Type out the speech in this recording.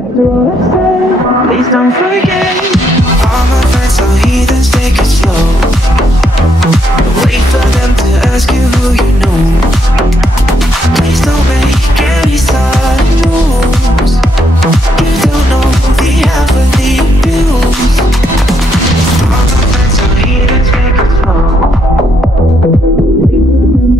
Please don't forget. All my friends are heathens,